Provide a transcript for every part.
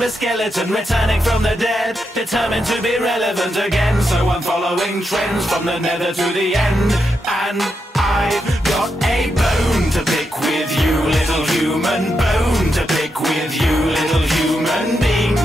I'm a skeleton returning from the dead, determined to be relevant again. So I'm following trends from the nether to the end. And I've got a bone to pick with you, little human. Bone to pick with you, little human being.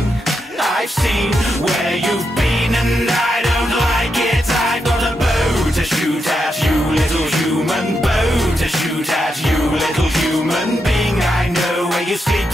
I've seen where you've been and I don't like it. I've got a bow to shoot at you, little human. Bow to shoot at you, little human being. I know where you sleep,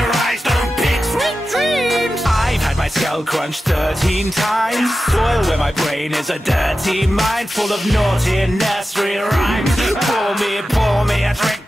your eyes, don't peek. Sweet dreams. I've had my skull crunched 13 times. Soil where my brain is a dirty mind full of naughty nursery rhymes. Pour me, pour me a drink,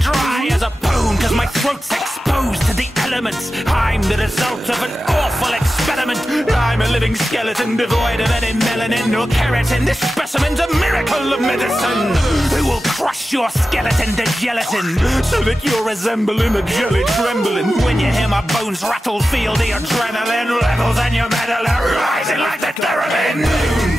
dry as a bone, cause my throat's exposed to the elements. I'm the result of an awful experiment. I'm a living skeleton devoid of any melanin or keratin. This specimen's a miracle of medicine. It will crush your skeleton to gelatin so that you're resembling a jelly trembling. When you hear my bones rattle, feel the adrenaline levels and your metal are rising like the theremin. Bone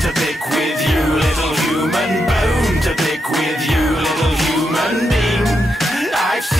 to pick with you, little human. Bone to pick with you,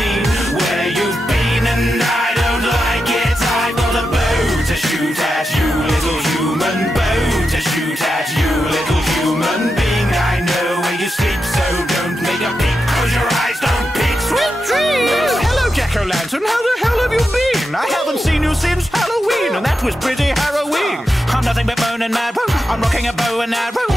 seen where you've been and I don't like it. I've got a bow to shoot at you, little human. Bow to shoot at you, little human being. I know where you sleep, so don't make a peek. Close your eyes, don't peek. Sweet dreams. Hello, Jack O' Lantern. How the hell have you been? I haven't seen you since Halloween, and that was pretty harrowing. I'm nothing but bone and mad. I'm rocking a bow and arrow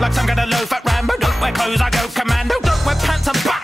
like some kind of low-fat Rambo. Don't wear clothes, I go commando. Don't wear pants, I'm butt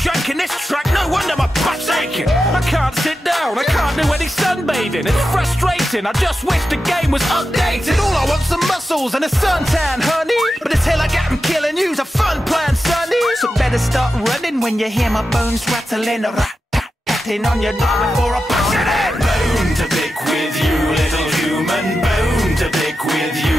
In this track. No wonder my butt's aching. I can't sit down. I can't do any sunbathing. It's frustrating. I just wish the game was updated. All I want's some muscles and a suntan, honey. But until I get them killing you's a fun plan, sonny. So better start running when you hear my bones rattling. Rat tat on your knob before I push it in. Bone to pick with you, little human. Bone to pick with you,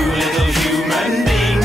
little human being.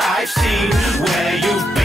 I've seen where you've been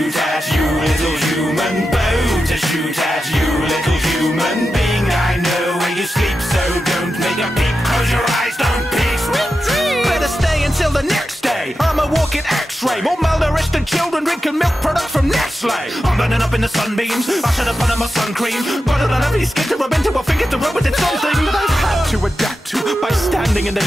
shoot at you, little human. Bow to shoot at you, little human being. I know where you sleep, so don't make a peek. Close your eyes, don't peek. Sweet dreams. Better stay until the next day. I'm a walking X-ray, more malnourished children drinking milk products from Nestle. I'm burning up in the sunbeams. I should have put on my sun cream, but I don't skin to rub into. I think it's a rub it's something had to adapt to by standing in the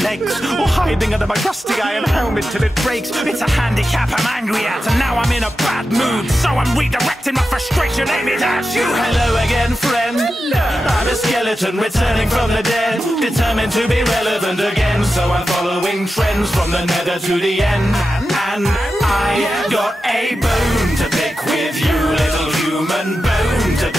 legs or hiding under my rusty iron helmet till it breaks. It's a handicap I'm angry at, and now I'm in a bad mood, so I'm redirecting my frustration aiming at you. Hello again, friend. I'm a skeleton returning from the dead, determined to be relevant again. So I'm following trends from the nether to the end, and I got a bone to pick with you, little human. Bone to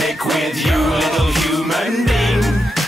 pick with you, little human being.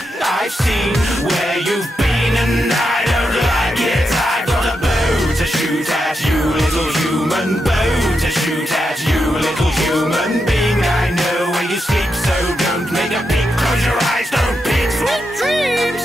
I've seen where you've been and I don't like it. I've got a bow to shoot at you, little human. Bow to shoot at you, little human being. I know where you sleep, so don't make a peek. Close your eyes, don't peek. Sweet dreams.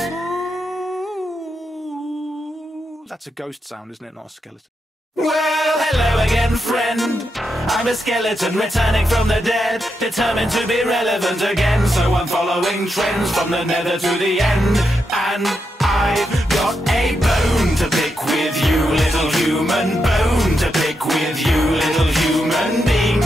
That's a ghost sound, isn't it? Not a skeleton. Well, hello again, friend. I'm a skeleton returning from the dead, determined to be relevant again. So I'm following trends from the nether to the end. And I've got a bone to pick with you, little human. Bone to pick with you, little human being.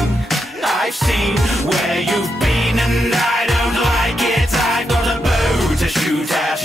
I've seen where you've been and I don't like it. I've got a bow to shoot at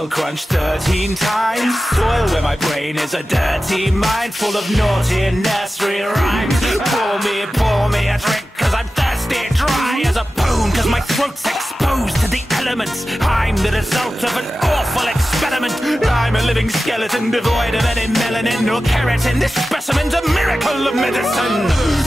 my skull 13 times. Soil where my brain is a dirty mind full of naughty nursery rhymes. Pour me, pour me a drink, cause I'm thirsty, dry as a bone, cause my throat's exposed to the elements. I'm the result of an awful experiment. I'm a living skeleton devoid of any melanin or keratin. This specimen's a miracle of medicine.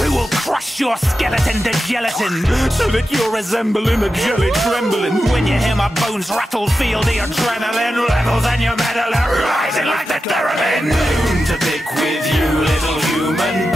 It will crush your skeleton to gelatin so that you're resembling a jelly trembling. When you hear my bones rattle, feel the adrenaline levels and your metal are rising like the theremin. Bone to pick with you, little human.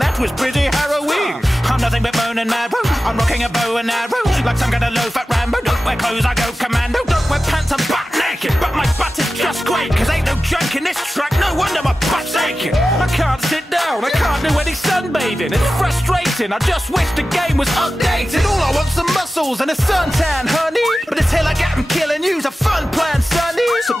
Was pretty harrowing. I'm nothing but moaning mad. Woo. I'm rocking a bow and arrow like some kind of low-fat Rambo. Don't wear clothes, I go commando. Don't wear pants, I'm butt naked, but my butt is just great. Cause ain't no junk in this track. No wonder my butt's aching. I can't sit down. I can't do any sunbathing. It's frustrating. I just wish the game was updated. All I want some muscles and a suntan, honey. But hell I got them killing you's a fun plan, sonny. So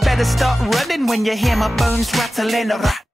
better start running when you hear my bones rattling. Rat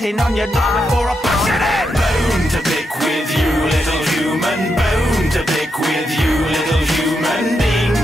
tat on your door before I push it in. Bone to pick with you, little human. Bone to pick with you, little human being.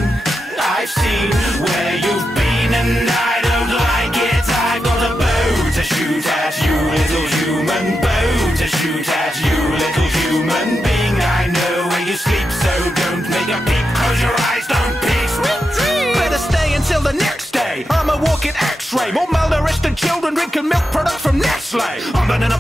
I've seen where you've been and I don't like it. I've got a bow to shoot at you, little human. Bow to shoot at you, little human being. I know where you sleep, so don't make a peep. Close your eyes, don't peek. Sweet dreams. Better stay until the next day. I'm a walking X-ray. More malnourished than children drinking milk products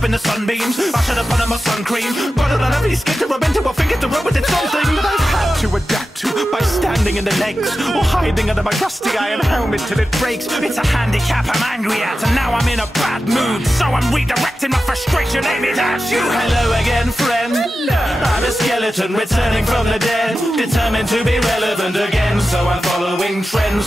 in the sunbeams. I should have put on my sun cream. But I have any skin to rub into or finger to rub with. It's something that I've had to adapt to by standing in the legs or hiding under my rusty iron helmet till it breaks. It's a handicap I'm angry at, and now I'm in a bad mood. So I'm redirecting my frustration, aim it at you. Hello again, friend. I'm a skeleton returning from the dead, determined to be relevant again. So I'm following trends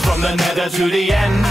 from the nether to the end.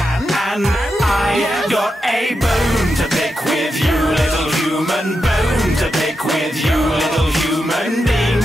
And I got a bone to pick with you, little human. Bone to pick with you, little human being.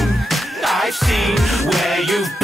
I've seen where you've been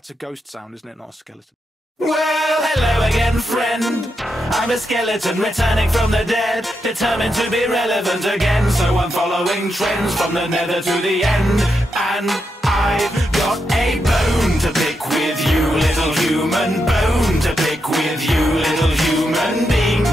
That's a ghost sound, isn't it? Not a skeleton. Well, hello again, friend. I'm a skeleton returning from the dead, determined to be relevant again. So I'm following trends from the nether to the end. And I've got a bone to pick with you, little human. Bone to pick with you, little human being.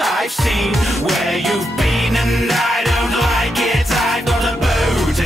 I've seen where you've been and I don't like it.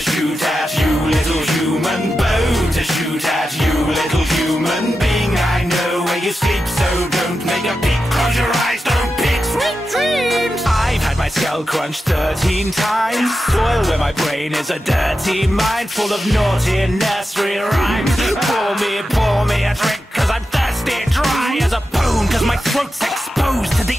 Shoot at you, little human. Bow to shoot at you, little human being. I know where you sleep, so don't make a peep. Close your eyes, don't peek. Sweet dreams. I've had my skull crunched 13 times. Soil where my brain is a dirty mind full of naughty nursery rhymes. Pour me, pour me a drink, cause I'm thirsty, dry as a bone, cause my throat's exposed to the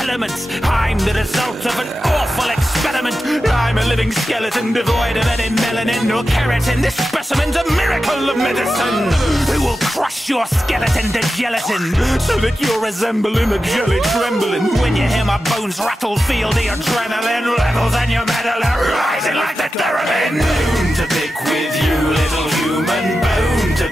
elements. I'm the result of an awful experiment. I'm a living skeleton devoid of any melanin or keratin. This specimen's a miracle of medicine. Who will crush your skeleton to gelatin so that you're resembling a jelly trembling when you hear my bones rattle. Feel the adrenaline levels and your metal are rising like the theremin. Bone to pick with you, little human. Bone to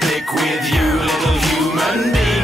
pick with you, little human being.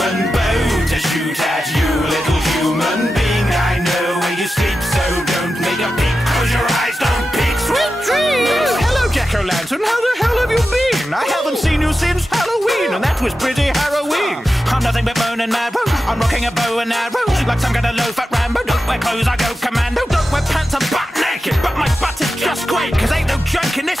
Human. Bow to shoot at you, little human being. I know where you sleep, so don't make a peep. Close your eyes, don't peek. Sweet dreams. Hello, Jack O' Lantern. How the hell have you been? I haven't seen you since Halloween, and that was pretty harrowing. I'm nothing but moaning mad. Woo. I'm rocking a bow and arrow like some kind of low-fat Rambo. Don't wear clothes, I go commando. Don't wear pants, I'm butt naked, but my butt is just great. Cause ain't no junk in this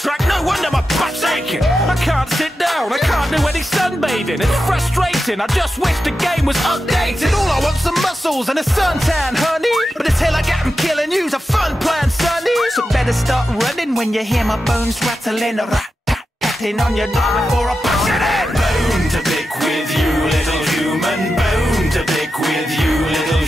track. No wonder my aching. I can't sit down. I can't do any sunbathing. It's frustrating. I just wish the game was updated. All I want some muscles and a suntan, honey. But hell I got 'em killing you's a fun plan, sonny. So better start running when you hear my bones rattling. Rat tat tatting on your door before I push it in. Bone to pick with you, little human. Bone to pick with you, little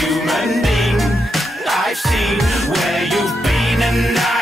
human being. I've seen where you've been and I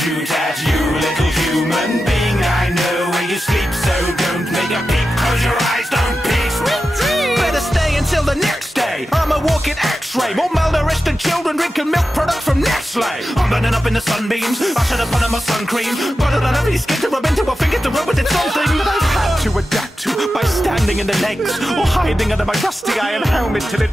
shoot at you, little human being. I know where you sleep, so don't make a peep. Close your eyes, don't peek. Sweet dreams. Better stay until the next day. I'm a walking X-ray, more malnourished than children drinking milk products from I'm burning up in the sunbeams. I should have put on my sun cream, but have any skin to rub into or finger to rub with. It's something that I've had to adapt to by standing in the legs or hiding under my rusty iron helmet till it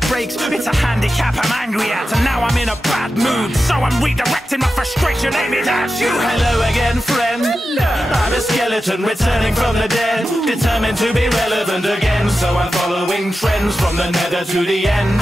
breaks. It's a handicap I'm angry at, and now I'm in a bad mood. So I'm redirecting my frustration, aim it at you. Hello again, skeleton returning from the dead, determined to be relevant again. So I'm following trends from the nether to the end.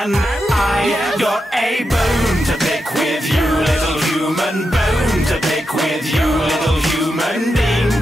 And I got a bone to pick with you, little human bone to pick with you, little human being.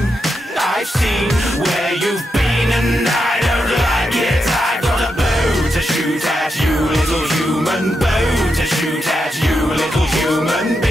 I've seen where you've been and I don't like it. I've got a bow to shoot at you, little human bow to shoot at you, little human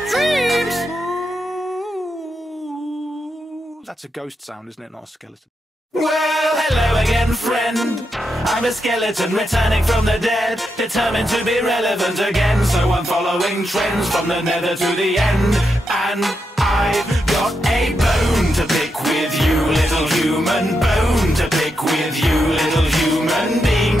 That's a ghost sound, isn't it? Not a skeleton. Well, hello again, friend. I'm a skeleton returning from the dead, determined to be relevant again. So I'm following trends from the nether to the end. And I've got a bone to pick with you, little human. Bone to pick with you, little human being.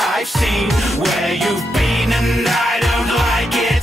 I've seen where you've been and I don't like it.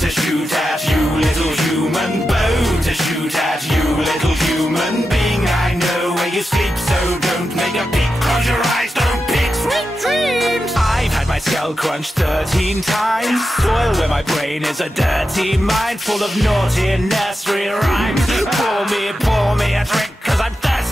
To shoot at you, little human. Bow to shoot at you, little human being. I know where you sleep, so don't make a peek. Close your eyes, don't peek. Sweet dreams. I've had my skull crunched 13 times. Soil where my brain is a dirty mind full of naughty nursery rhymes. Pour me, pour me a drink,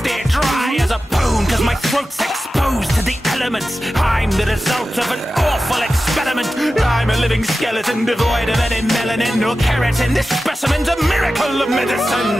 cause dry as a bone, cause my throat's exposed to the elements. I'm the result of an awful experiment. I'm a living skeleton devoid of any melanin or keratin. This specimen's a miracle of medicine.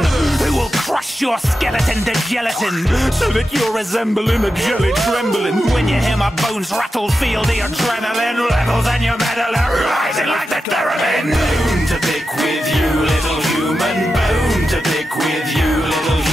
It will crush your skeleton to gelatin so that you're resembling a jelly trembling. When you hear my bones rattle, feel the adrenaline levels and your metal are rising like the theremin. Bone to pick with you, little human. Bone to pick with you, little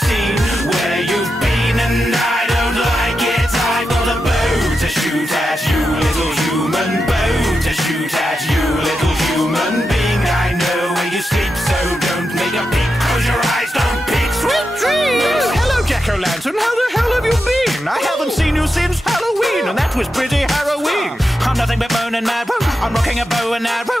seen where you've been and I don't like it. I've got a bow to shoot at you, little human. Bow to shoot at you, little human being. I know where you sleep, so don't make a. Close your eyes, don't peek. Sweet dreams. Hello, Jack O' Lantern. How the hell have you been? I haven't seen you since Halloween, and that was pretty harrowing. I'm nothing but moaning mad. Woo. I'm rocking a bow and arrow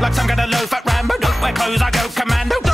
like some kind of low-fat Rambo. Don't wear clothes, I go commando.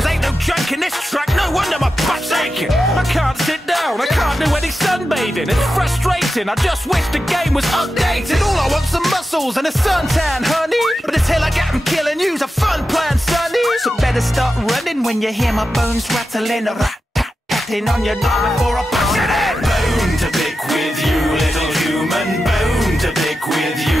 In this track. No wonder my butt's aching. I can't sit down. I can't do any sunbathing. It's frustrating. I just wish the game was updated. All I want's some muscles and a suntan, honey. But hell I got 'em killing you's a fun plan, sonny. So better start running when you hear my bones rattling. Rat tat on your door before I punch it in. Bone to pick with you, little human. Bone to pick with you,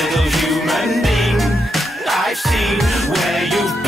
little human being. I've seen where you've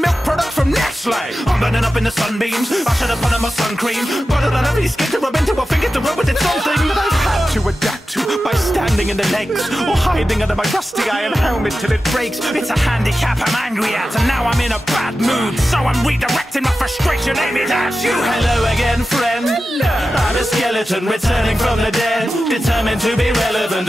milk products from Nestle. Burning up in the sunbeams. I should have put on my sun cream, but I have any skin to rub into. I think it's a rub, but it's something that I've had to adapt to by standing in the legs or hiding under my rusty iron helmet till it breaks. It's a handicap I'm angry at, and now I'm in a bad mood. So I'm redirecting my frustration, aim it at you. Hello again, friend. I'm a skeleton returning from the dead, determined to be relevant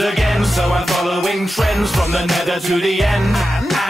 again. So I'm following trends from the nether to the end.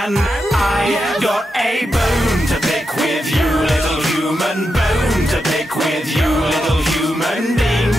And I got a bone to pick with you, little human. Bone to pick with you, little human being.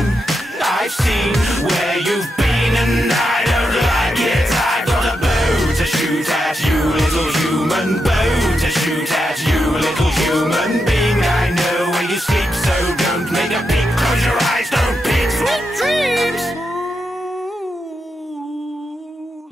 I've seen where you've been and I don't like it. I've got a bow to shoot at you, little human. Bow to shoot at you, little human being. I know where you sleep, so don't make a peek. Close your eyes, don't peek. Sweet dreams.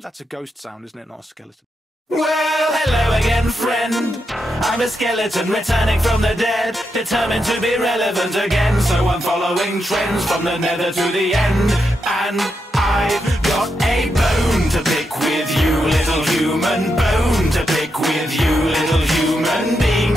That's a ghost sound, isn't it? Not a skeleton. Well, hello again, friend. I'm a skeleton returning from the dead, determined to be relevant again. So I'm following trends from the nether to the end. And I've got a bone to pick with you, little human. Bone to pick with you, little human being.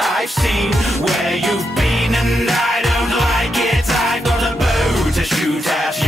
I've seen where you've been and I don't like it. I've got a bow to shoot at you,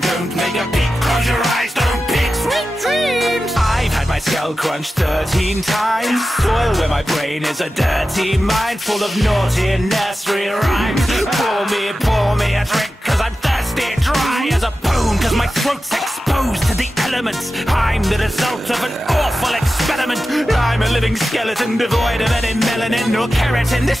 don't make a peek. Close your eyes, don't peek. Sweet dreams. I've had my skull crunched 13 times. Soil where my brain is a dirty mind full of naughty nursery rhymes. Pour me, pour me a drink, cause I'm thirsty, dry as a bone, cause my throat's exposed to the elements. I'm the result of an awful experiment. I'm a living skeleton devoid of any melanin or keratin. This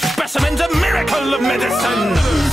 specimen's a miracle of medicine.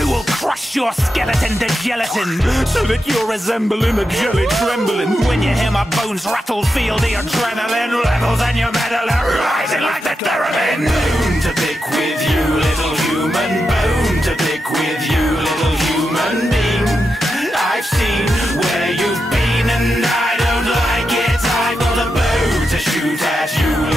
It will crush your skeleton to gelatin so that you're resembling a jelly trembling. When you hear my bones rattle, feel the adrenaline levels and your are rising like the theremin. Bone to pick with you, little human. Bone to pick with you,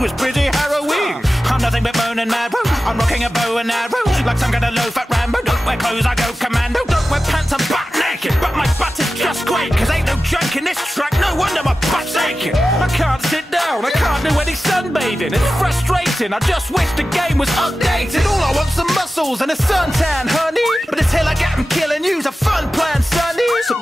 was pretty harrowing. I'm nothing but moaning mad. I'm rocking a bow and arrow like some kind of low-fat Rambo. Don't wear clothes, I go commando. Don't wear pants, I'm butt naked, but my butt is just great. Cause ain't no junk in this track. No wonder my butt's aching. I can't sit down. I can't do any sunbathing. It's frustrating. I just wish the game was updated. All I want's some muscles and a suntan, honey. But hell I got 'em killing you's a fun plan, sonny. So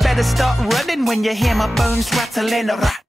better start running when you hear my bones rattling. Rat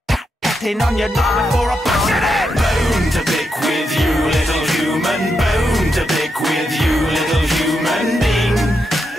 tat on your door before I punch it in. Bone to pick with you, little human. Bone to pick with you, little human being.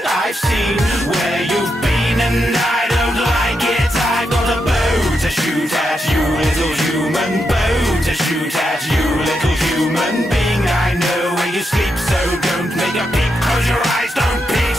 I've seen where you've been and I don't like it. I've got a bow to shoot at you, little human. Bow to shoot at you, little human being. I know where you sleep, so don't make a peep. Close your eyes, don't peek.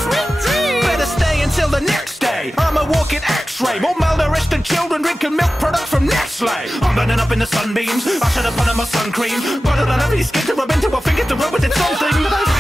Better stay until the next day. I'm a walking X-ray. More malnourished children drinking milk products from Nestle. I'm burning up in the sunbeams. I should have put on my sun cream. Don't have any skin to rub into. I think it's a rub with it something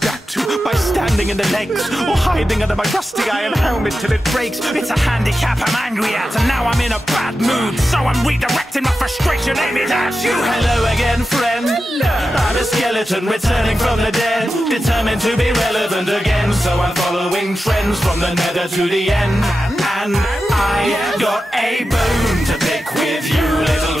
to by standing in the legs or hiding under my rusty iron helmet till it breaks. It's a handicap I'm angry at, and now I'm in a bad mood. So I'm redirecting my frustration, aim it at you. Hello again, friend. I'm a skeleton returning from the dead, determined to be relevant again. So I'm following trends from the nether to the end. And I got a bone to pick with you, little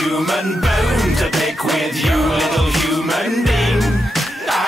human. Bone to pick with you, little human being.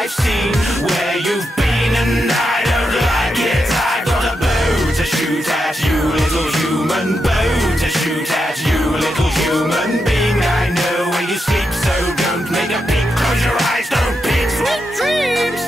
I've seen where you've been and I don't like it. I've got a bow to shoot at you, little human. Bow to shoot at you, little human being. I know where you sleep, so don't make a peep. Close your eyes, don't peek. Sweet dreams.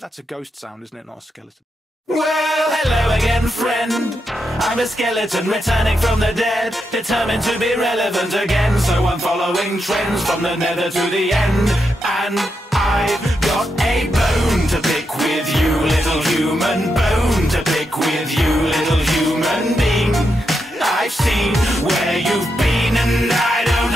That's a ghost sound, isn't it? Not a skeleton. Well, hello again, friend. I'm a skeleton returning from the dead, determined to be relevant again. So I'm following trends from the nether to the end. And I've got a bone to pick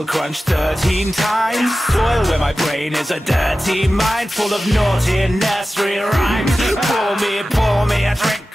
skull crunched 13 times. Soil where my brain is a dirty mind full of naughty nursery rhymes. Pour me, pour me a drink,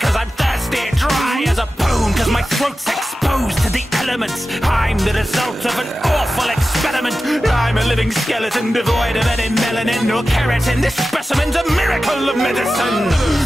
throat's exposed to the elements. I'm the result of an awful experiment. I'm a living skeleton devoid of any melanin or keratin. This specimen's a miracle of medicine.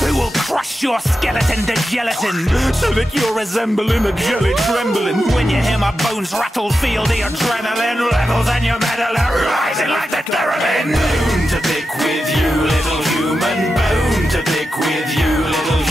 It will crush your skeleton to gelatin so that you're resembling a jelly trembling. When you hear my bones rattle, feel the adrenaline levels and your metal are rising like the theremin. Bone to pick with you, little human. Bone to pick with you, little human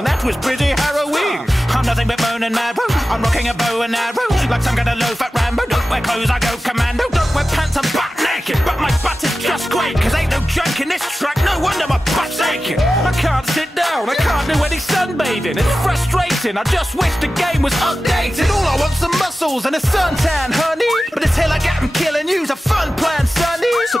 and that was pretty harrowing. I'm nothing but moaning mad. I'm rocking a bow and arrow like some kind of low-fat Rambo. Don't wear clothes, I go commando. Don't wear pants, I'm butt naked, but my butt is just great. Cause ain't no junk in this track. No wonder my butt's aching. I can't sit down. I can't do any sunbathing. It's frustrating. I just wish the game was updated. All I want's some muscles and a suntan, honey. But hell I got 'em killing you's a fun plan, sonny. So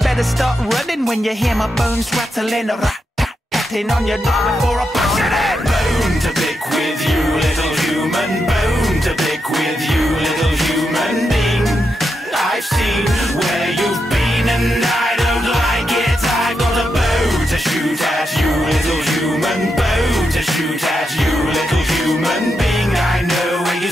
better start running when you hear my bones rattling. Rat tatting on your door before I punch it in. Bone to pick with you, little human. Bone to pick with you, little human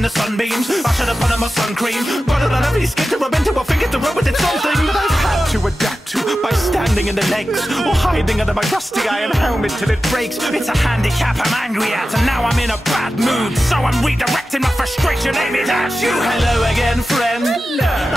in the sunbeams. I should have put on my sun cream, don't have any skin to rub into. I think it's a rub it something that I've had to adapt to by standing in the legs or hiding under my rusty iron helmet till it breaks. It's a handicap I'm angry at, and now I'm in a bad mood. So I'm redirecting my frustration, aim it at you. Hello again, friend.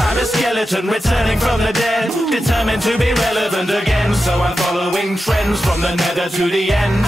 I'm a skeleton returning from the dead, determined to be relevant again. So I'm following trends from the nether to the end.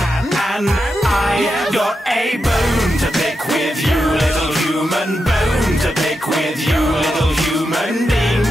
And I got a bone to pick with you, little human bone to pick with you, little human being.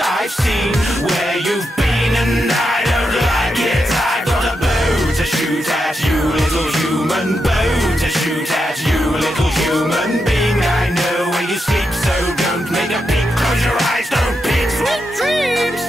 I've seen where you've been and I don't like it. I've got a bow to shoot at you, little human bow to shoot at you, little human being. I know where you sleep, so don't make a peek. Close your eyes, don't peek. Sweet dreams.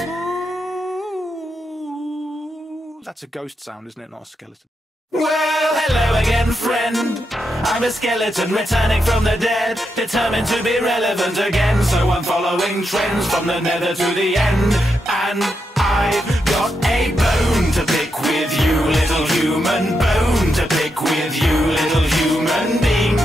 That's a ghost sound, isn't it? Not a skeleton. Well, hello again, friend. I'm a skeleton returning from the dead, determined to be relevant again. So I'm following trends from the nether to the end. And I've got a bone to pick with you, little human. Bone to pick with you, little human being.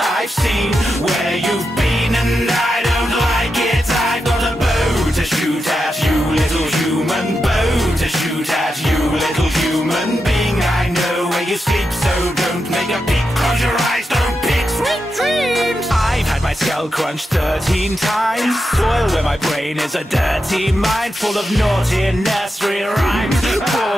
I've seen where you've been and I don't like it. I've got a bow to shoot at you, little human. Bow to shoot at you, little human being. I know where you sleep, so don't make a peek. Close your eyes, don't peek. Sweet dreams. I've had my skull crunched 13 times. Soil where my brain is a dirty mind full of naughty nursery rhymes. Pour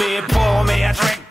me, pour me a drink,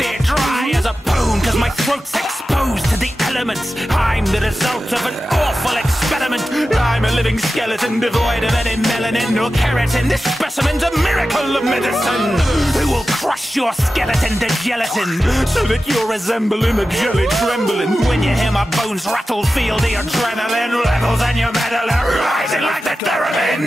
I'm dry as a bone, cause my throat's exposed to the elements. I'm the result of an awful experiment. I'm a living skeleton devoid of any melanin or keratin. This specimen's a miracle of medicine. Who will crush your skeleton to gelatin so that you're resembling a jelly trembling when you hear my bones rattle. Feel the adrenaline levels and your metal are rising like the theremin.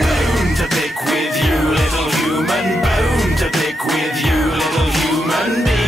Bone to pick with you, little human. Bone to pick with you, little human being.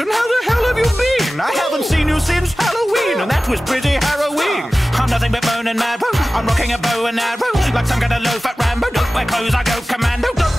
How the hell have you been? I haven't seen you since Halloween, and that was pretty harrowing. I'm nothing but moaning mad. Whoa, I'm rocking a bow and arrow like some kind of low-fat Rambo. Don't wear clothes, I go commando. Don't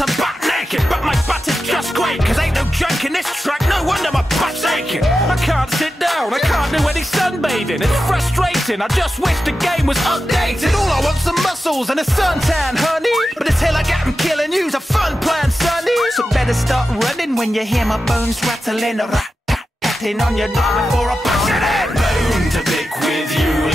I'm butt naked. But my butt is just great, cause ain't no junk in this track. No wonder my butt's aching. I can't sit down, I can't do any sunbathing. It's frustrating. I just wish the game was updated. All I want's some muscles and a suntan, honey. But tail I got I'm killing you's a fun plan, sonny. So better start running when you hear my bones rattling. Rat tat on your door before I push it in. Bone to pick with you,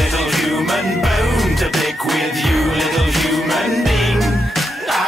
little human. Bone to pick with you, little human.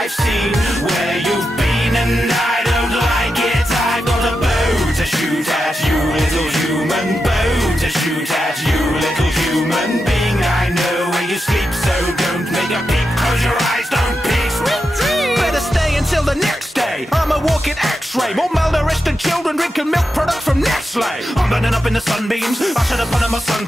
I've seen where you've been and I don't like it. I've got a bow to shoot at you, little human. Bow to shoot at you, little human being. I know where you sleep, so don't make a peek. Close your eyes, don't peek. Sweet dreams. Better stay until the next day. I'm a walking X-ray. More malnourished than children drinking milk products from Nestle. I'm burning up in the sunbeams. I should have put on my sun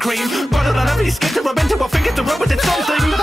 cream. But I don't have any skin to rub into. I think it's a rub with it's something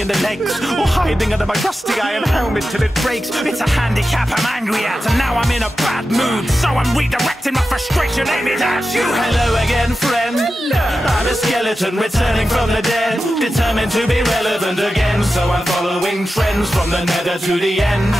in the legs or hiding under my rusty iron helmet till it breaks. It's a handicap I'm angry at, and now I'm in a bad mood. So I'm redirecting my frustration, aim it at you. Hello again, friend. I'm a skeleton returning from the dead, determined to be relevant again. So I'm following trends from the nether to the end.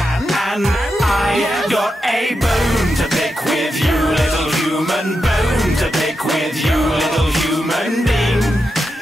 And I got a bone to pick with you, little human. Bone to pick with you, little human being.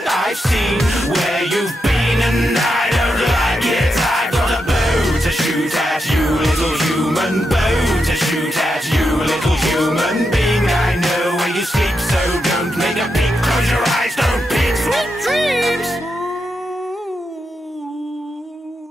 I've seen where you've been and oh, I don't like it. I've got a bow to shoot at you, little human. Bow to shoot at you, little human being. I know where you sleep, so don't make a. Close your eyes, don't. Sweet dreams.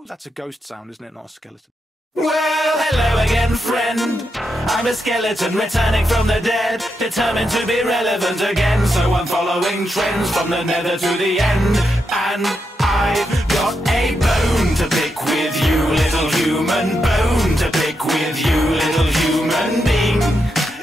That's a ghost sound, isn't it? Not a skeleton. Well, hello again, friend. I'm a skeleton returning from the dead, determined to be relevant again. So I'm following trends from the nether to the end. And I've got a bone to pick with you, little human. Bone to pick with you, little human being.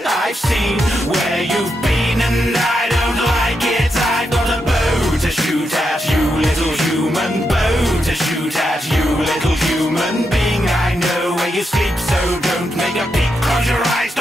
I've seen where you've been and I don't like it. I've got a bow to shoot at you, little human. Bow to shoot at you, little human being. I know where you sleep, so don't make a peek. Close your eyes,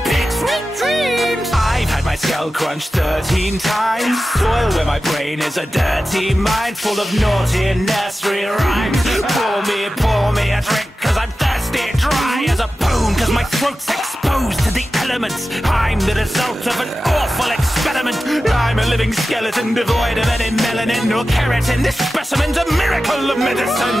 Skull crunched 13 times. Soil where my brain is a dirty mind full of naughty nursery rhymes. Pour me, pour me a drink, cause I'm thirsty, dry as a bone, cause my throat's exposed to the elements. I'm the result of an awful experiment. I'm a living skeleton devoid of any melanin or keratin. This specimen's a miracle of medicine.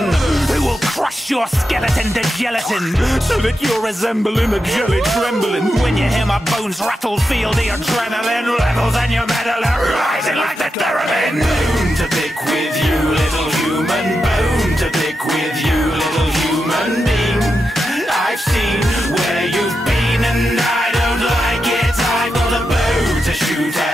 Who will crush your skeleton to gelatin so that you're resembling a jelly trembling when you hear my bones rattle. Feel the adrenaline levels and your metal are rising like the theremin. Bone to pick with you, little human. Bone to pick with you,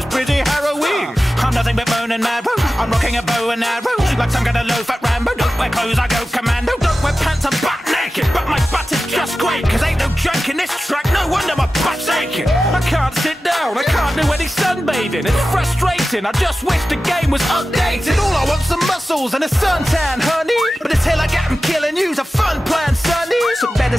was pretty harrowing. I'm nothing but bone and marrow. I'm rocking a bow and arrow like some kind of low-fat Rambo. Don't wear clothes, I go commando. Don't wear pants, I'm butt naked, but my butt is just great. Cause ain't no junk in this track. No wonder my butt's aching. I can't sit down. I can't do any sunbathing. It's frustrating. I just wish the game was updated. All I want's some muscles and a suntan, honey. But it's hell I got 'em killing you's a fun plan, sonny. So better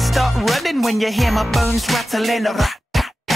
start running when you hear my bones rattling. Rat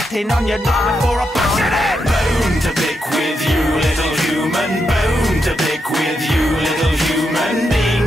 tat on your door before I punch it in. Bone to pick with you, little human. Bone to pick with you, little human being.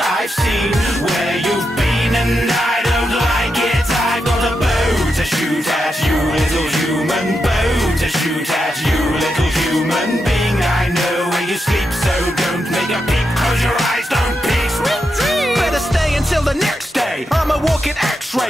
I've seen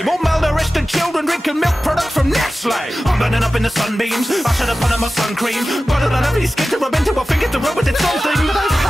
More malnourished than children drinking milk products from Nestle. I'm burning up in the sunbeams. I should have put on my sun cream. But I don't have skin to rub into. A rub it's something that I've had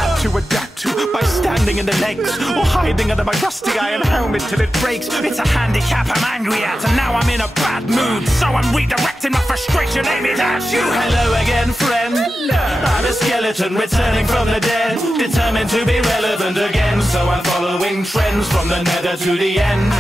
to by standing in the legs or hiding under my rusty iron helmet till it breaks. It's a handicap I'm angry at, and now I'm in a bad mood. So I'm redirecting my frustration, aim it at you. Hello again, friend. I'm a skeleton returning from the dead, determined to be relevant again. So I'm following trends from the nether to the end.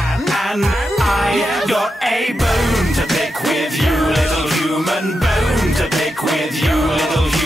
And I got a bone to pick with you, little human. Bone to pick with you, little human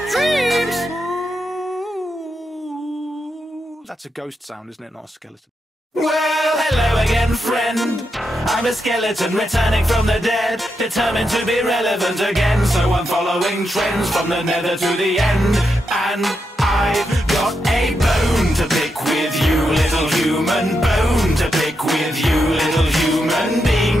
That's a ghost sound, isn't it? Not a skeleton. Well, hello again, friend. I'm a skeleton returning from the dead, determined to be relevant again. So I'm following trends from the nether to the end. And I've got a bone to pick with you, little human. Bone to pick with you, little human being.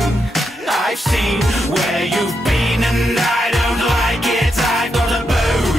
I've seen where you've been and I don't like it.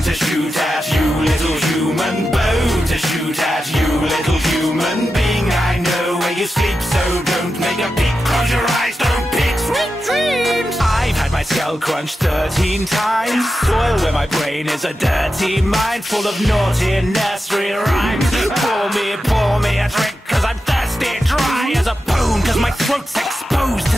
To shoot at you, little human. Bow to shoot at you, little human being. I know where you sleep, so don't make a peek. Close your eyes, don't peek. Sweet dreams. I've had my skull crunched 13 times. Soil where my brain is a dirty mind full of naughty nursery rhymes. Pour me, pour me a drink, cause I'm thirsty, dry as a bone, cause my throat's exposed to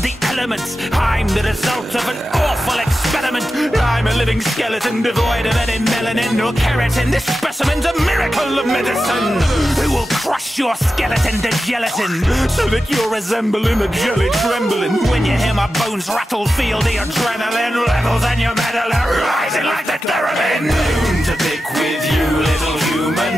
the elements. I'm the result of an awful experiment. I'm a living skeleton devoid of any melanin or keratin. This specimen's a miracle of medicine. Who will crush your skeleton to gelatin so that you're resembling a jelly trembling when you hear my bones rattle. Feel the adrenaline levels and your metal are rising like the theremin. Bone to pick with you, little human.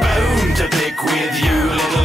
Bone to pick with you, little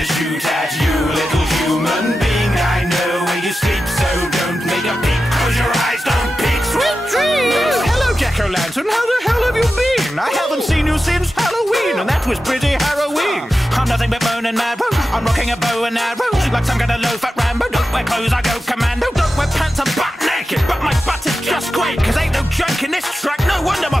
to shoot at you, little human being. I know where you sleep, so don't make a peek. Close your eyes, don't peek. Sweet dreams. Hello, Jack O' Lantern. How the hell have you been? I haven't seen you since Halloween, and that was pretty harrowing. I'm nothing but moaning mad. I'm rocking a bow and arrow like some kind of low-fat Rambo. Don't wear clothes, I go commando. Don't wear pants, I'm butt naked, but my butt is just great. Cause ain't no junk in this track. No wonder my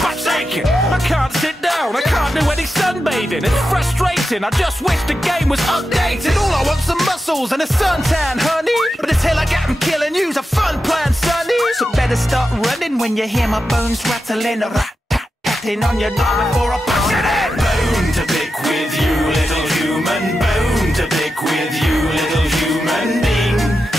butt's aching. I can't sit down. I can't do any sunbathing. It's frustrating. I just wish the game was updated. All I want's some muscles and a suntan, honey. But it's hell I got 'em killing you's a fun plan, sonny. So better start running when you hear my bones rattling. Rat tat on your door before I punch it in. Bone to pick with you, little human. Bone to pick with you, little human being.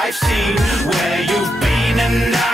I've seen where you've been and I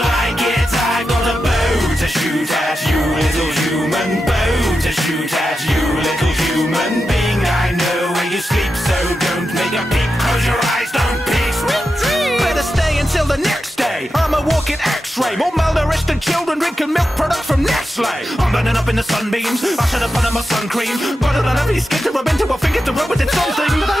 to shoot at you, little human being. I know where you sleep, so don't make a peep. Close your eyes, don't peek. Sweet dream. Better stay until the next day. I'm a walking X-ray. More malnourished children drinking milk products from Nestle. I'm burning up in the sunbeams, I should have put on my sun cream. Bottled on ugly skin to rub into a finger to rub with it something.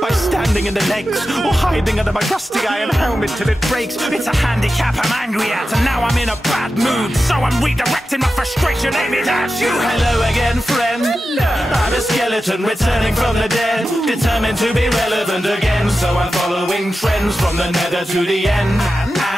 By standing in the legs Or hiding under my rusty iron helmet till it breaks. It's a handicap I'm angry at And now I'm in a bad mood. So I'm redirecting my frustration at you. Hello again friend. I'm a skeleton returning from the dead Determined to be relevant again. So I'm following trends from the nether to the end.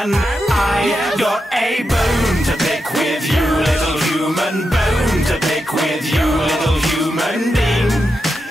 And I got a bone to pick with you Little human bone to pick with you Little human being.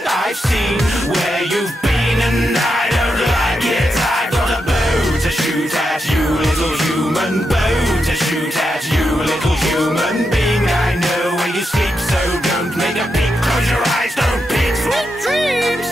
I've seen where you've been and I don't like it I've got a bow to shoot at you Little human bow to shoot at you Little human being I know where you sleep so don't make a peek Close your eyes, don't peek Sweet dreams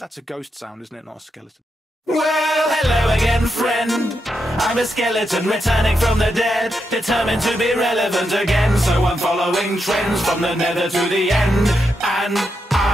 That's a ghost sound, isn't it? Not a skeleton. Well, hello again, friend. I'm a skeleton returning from the dead, determined to be relevant again. So I'm following trends from the nether to the end. And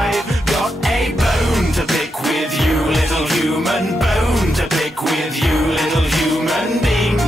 I've got a bone to pick with you, little human. Bone to pick with you, little human being.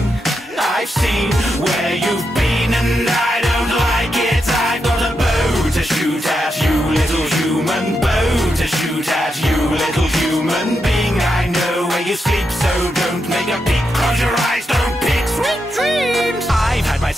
I've seen where you've been and I don't like it. I've got a bow to shoot at you, little human. Bow to shoot at you, little human being. I know where you sleep, so don't make a peek. Close your eyes,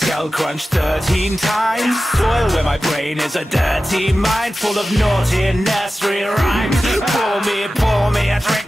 Skull crunched 13 times. Soil where my brain is a dirty mind full of naughty nursery rhymes. Pour me, pour me a drink,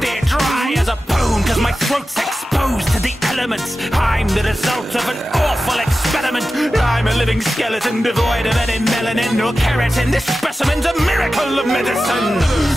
I'm dry as a bone, cause my throat's exposed to the elements. I'm the result of an awful experiment. I'm a living skeleton devoid of any melanin or keratin. This specimen's a miracle of medicine.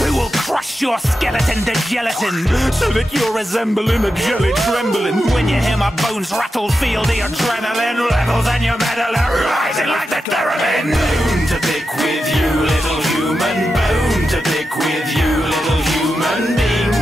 Who will crush your skeleton to gelatin so that you're resembling a jelly trembling when you hear my bones rattle. Feel the adrenaline levels and your metal are rising like the theremin. Bone to pick with you, little human. Bone to pick with you, little human being.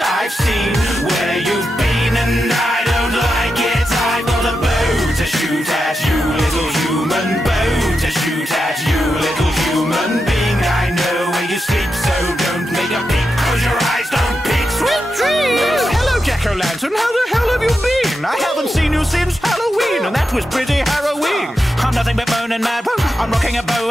I've seen where you've been and I don't like it. I've got a bow to shoot at you, little human. Bow to shoot at you, little human being. I know where you sleep, so don't make a peek. Close your eyes, don't peek. Sweet dreams. Hello, Jack O' Lantern. How the hell have you been? I haven't seen you since Halloween, and that was pretty harrowing. I'm nothing but bone and marrow. I'm rocking a bow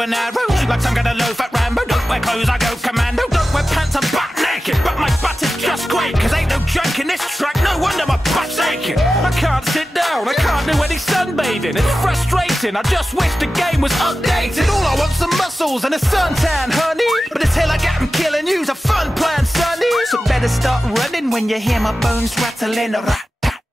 and arrow, like some kind of low-fat Rambo. Don't wear clothes, I go commando. Don't wear pants, I'm butt naked, but my butt is just great. Cause ain't no junk in this track. No wonder my butt's aching. I can't sit down. I can't do any sunbathing. It's frustrating. I just wish the game was updated. All I want some muscles and a suntan, honey. But until I get 'em killing you's a fun plan, sonny. So better start running when you hear my bones rattling. Rat tat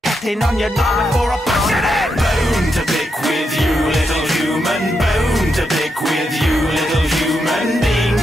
tatting on your door before I push it in. Bone to pick with you, little human. Bone to pick with you, little human being.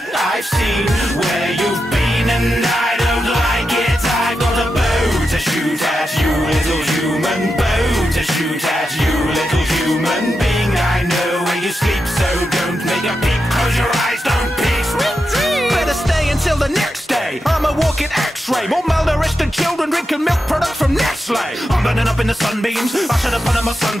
I've seen where you've been and I don't like it. I've got a bow to shoot at you, little human. Bow to shoot at you, little human being. I know where you sleep, so don't make a peek. Close your eyes, don't peek. Sweet dreams. Better stay until the next day. I'm a walking x-ray. More malnourished than children drinking milk products from Nestle. I'm burning up in the sunbeams. I put on my sun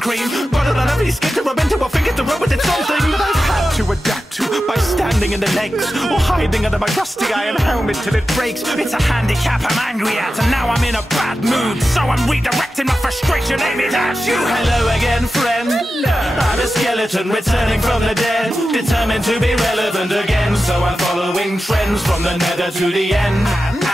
cream. Don't have any skin to rub into or fingers to rub with. It's something that I've had to adapt to by standing in the legs or hiding under my rusty iron helmet till it breaks. It's a handicap I'm angry at, and now I'm in a bad mood. So I'm redirecting my frustration aiming at you. Hello again, friend. I'm a skeleton returning from the dead, determined to be relevant again. So I'm following trends from the nether to the end.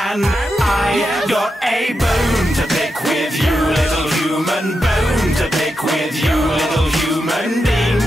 And I got a bone to pick with you, little human. Bone to pick with you, little human being.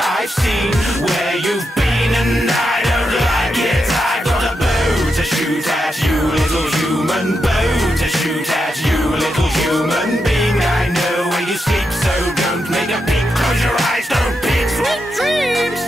I've seen where you've been and I don't like it. I've got a bow to shoot at you, little human. Bow to shoot at you, little human being. I know where you sleep, so don't make a peek. Close your eyes, don't peek. Sweet dreams.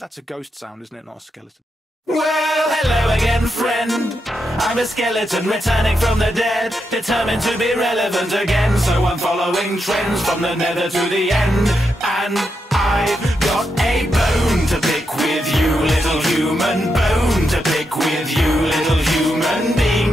That's a ghost sound, isn't it? Not a skeleton. Well, hello again, friend. I'm a skeleton returning from the dead, determined to be relevant again. So I'm following trends from the nether to the end. And I've got a bone to pick with you, little human. Bone to pick with you, little human being.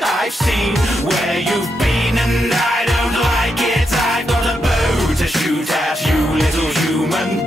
I've seen where you've been and I don't like it. I've got a bow to shoot at you, little human.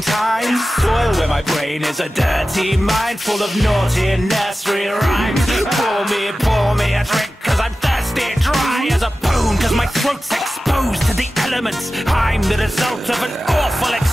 13 times. Soil where my brain is a dirty mind full of naughty nursery rhymes. Pour me, pour me a drink, cause I'm thirsty, dry as a bone, cause my throat's exposed to the elements. I'm the result of an awful experiment.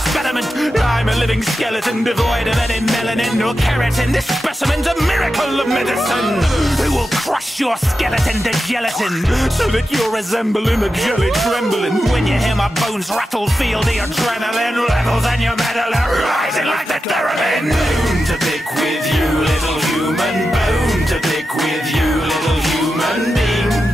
A living skeleton devoid of any melanin or keratin. This specimen's a miracle of medicine. It will crush your skeleton to gelatin so that you're resembling a jelly trembling. When you hear my bones rattle, feel the adrenaline levels and your metal are rising like the theremin. Bone to pick with you, little human. Bone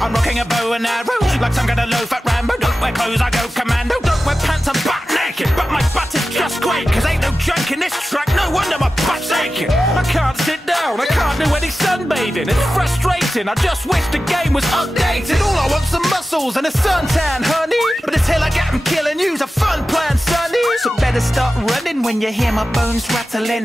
I'm rocking a bow and arrow like some kind of low-fat Rambo. Don't wear clothes, I go commando. Don't wear pants, I'm butt naked, but my butt is just great. Cause ain't no junk in this track. No wonder my butt's aching. I can't sit down. I can't do any sunbathing. It's frustrating. I just wish the game was updated. All I want's some muscles and a suntan, honey. But hell I got 'em killing you's a fun plan, sonny. So better start running when you hear my bones rattling.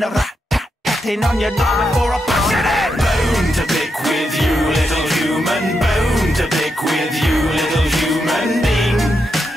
Rat-tat-tatting on your door before I push it in. Bone to pick with you, little human. Bone to pick with you, little human being.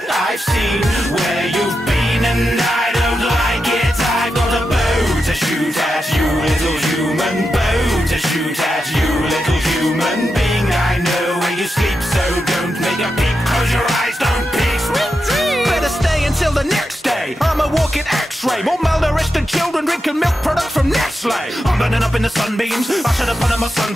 I've seen where you've been and I don't like it. I've got a bow to shoot at you, little human. Bow to shoot at you, little human being. I know where you sleep, so don't make a peek. Close your eyes, don't peek. Sweet dreams. Better stay until the next day. I'm a walking X-ray, more malnourished than children drinking milk products from Nestle. Burning up in the sunbeams. I should have put on my sun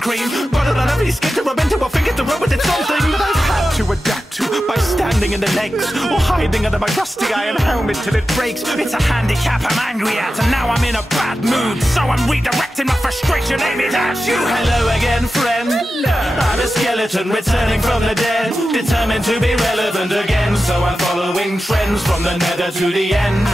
cream, but don't have any skin to rub into. I think it's a rub, but it's something that I've had to adapt to by standing in the legs or hiding under my rusty iron helmet till it breaks. It's a handicap I'm angry at, and now I'm in a bad mood, so I'm redirecting my frustration, aiming at you. Hello again, friend. I'm a skeleton returning from the dead, determined to be relevant again. So I'm following trends from the nether to the end.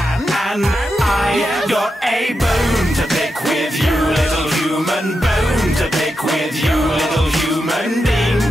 And I got a bone to pick with you, little human. Bone to pick with you, little human being.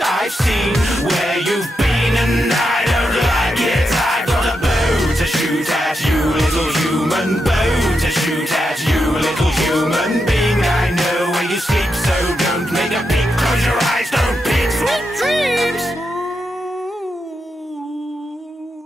I've seen where you've been and I don't like it. I've got a bow to shoot at you, little human. Bow to shoot at you, little human being. I know where you sleep, so don't make a peek. Close your eyes, don't peek. Sweet dreams.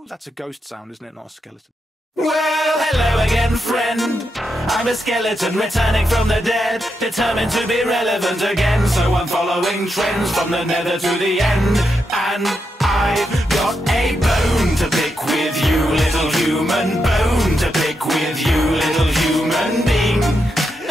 That's a ghost sound, isn't it? Not a skeleton. Well, hello again, friend. I'm a skeleton returning from the dead, determined to be relevant again. So I'm following trends from the nether to the end. And I've got a bone to pick with you, little human. Bone to pick with you, little human being.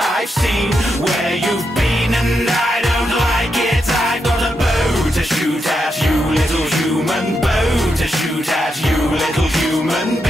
I've seen where you've been and I don't like it. I've got a bow to shoot at you, little human. Bow to shoot at you, little human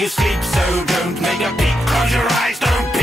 you sleep, so don't make a peek. Close your eyes, don't peek.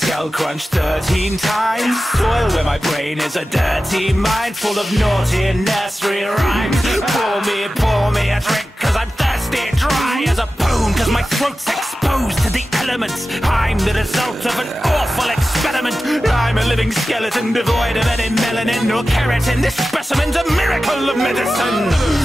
Skull crunched 13 times. Soil where my brain is a dirty mind full of naughty nursery rhymes. Pour me, pour me a drink, cause I'm thirsty, dry as a bone, cause my throat's exposed to the elements. I'm the result of an awful experiment. I'm a living skeleton devoid of any melanin or keratin. This specimen's a miracle of medicine.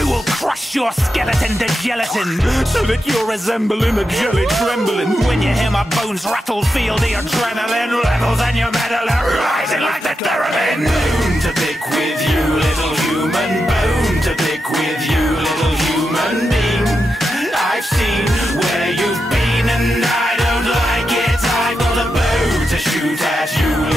It will crush your skeleton to gelatin so that you're resembling a jelly trembling. When you hear my bones rattle, feel the adrenaline levels and your metal are rising like the theremin. Bone to pick with you, little human. Bone to pick with you,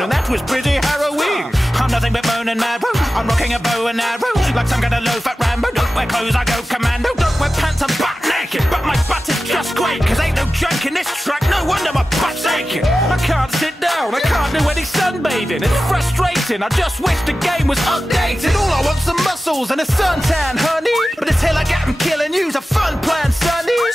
and that was pretty harrowing. I'm nothing but moaning mad. Woo. I'm rocking a bow and arrow like some kind of low-fat Rambo. Don't wear clothes, I go commando. Don't wear pants, I'm butt naked, but my butt is just great. Cause ain't no junk in this track. No wonder my butt's aching. I can't sit down. I can't do any sunbathing. It's frustrating. I just wish the game was updated. All I want's some muscles and a suntan, honey. But hell I got 'em killing you's a fun plan, sonny.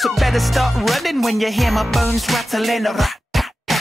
So better start running when you hear my bones rattling. Rat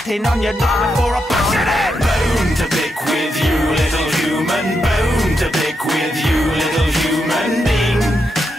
Patting on your dog before I push it in. Bone to pick with you, little human. Bone to pick with you, little human being.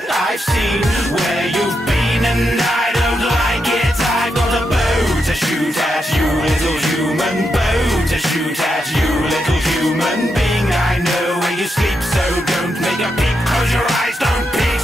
I've seen where you've been and I don't like it. I've got a bow to shoot at you, little human. Bow to shoot at you, little human being. I know where you sleep, so don't make a peep. Close your eyes, don't peek.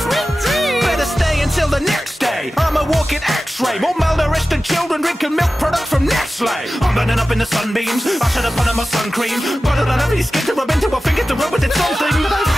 Better stay until the next day. I'm a walking X-ray. More malnourished than children drinking milk products from Nestle. I'm burning up in the sunbeams. I should have put on my sun cream. Don't have any skin to rub into. I think it's a rub, but it's something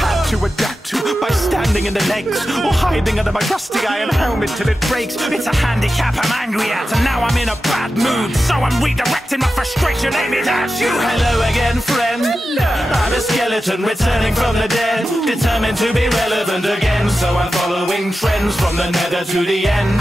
by standing in the legs or hiding under my rusty iron helmet till it breaks. It's a handicap I'm angry at, and now I'm in a bad mood. So I'm redirecting my frustration, aim it at you. Hello again, friend. I'm a skeleton returning from the dead, determined to be relevant again. So I'm following trends from the nether to the end.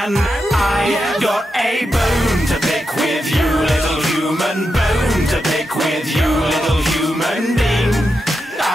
And I got a bone to pick with you, little human. Bone to pick with you, little human being.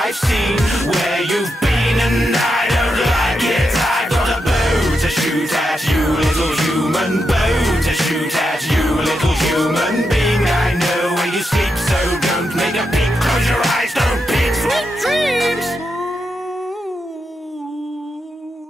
I've seen where you've been and I don't like it. I've got a bow to shoot at you, little human. Bow to shoot at you, little human being. I know where you sleep, so don't make a peep. Close your eyes, don't peek. Sweet dreams.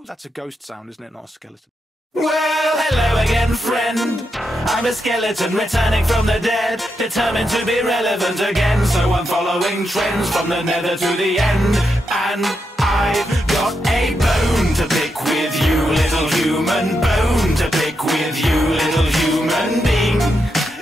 That's a ghost sound, isn't it? Not a skeleton. Well, hello again, friend. I'm a skeleton returning from the dead, determined to be relevant again. So I'm following trends from the nether to the end. And I've got a bone to pick with you, little human. Bone to pick with you, little human being.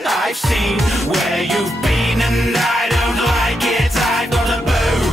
I've seen where you've been and I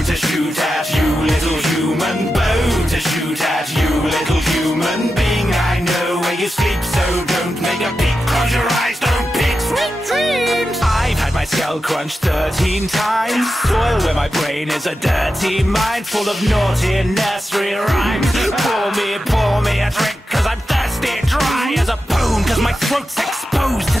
to shoot at you, little human. Bow to shoot at you, little human being. I know where you sleep, so don't make a peep. Close your eyes, don't peek. Sweet dreams. I've had my skull crunched 13 times. Soil where my brain is a dirty mind full of naughty nursery rhymes. Pour me, pour me a drink, cause I'm thirsty, dry as a bone, cause my throat's exposed to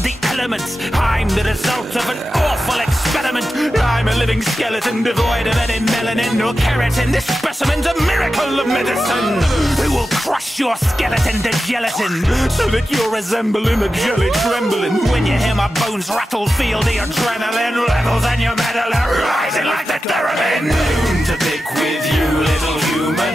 the elements. I'm the result of an awful experiment. I'm a living skeleton devoid of any melanin or keratin. This specimen's a miracle of medicine. It will crush your skeleton to gelatin so that you're resembling a jelly trembling. When you hear my bones rattle, feel the adrenaline levels and your metal are rising like the theremin. Bone to pick with you, little human.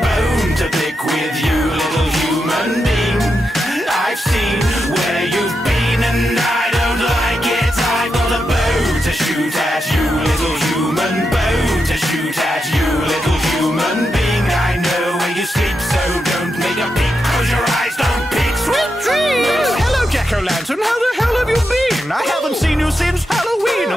Bone to pick with you, little human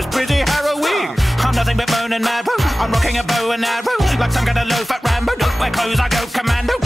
was pretty harrowing. I'm nothing but bone and marrow. I'm rocking a bow and arrow, like some kind of low-fat Rambo. Don't wear clothes, I go commando.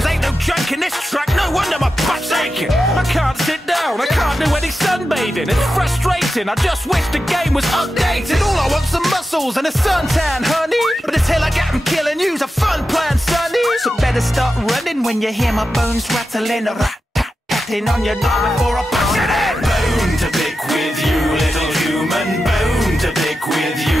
In this track. No wonder my butt's aching. I can't sit down. I can't do any sunbathing. It's frustrating. I just wish the game was updated. All I want's some muscles and a suntan, honey. But until I get 'em killing you's a fun plan, sonny. So better start running when you hear my bones rattling. Rat tat tatting on your door before I push it in. Bone to pick with you, little human. Bone to pick with you,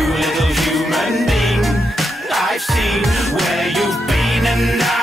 little human being. I've seen where you've been and I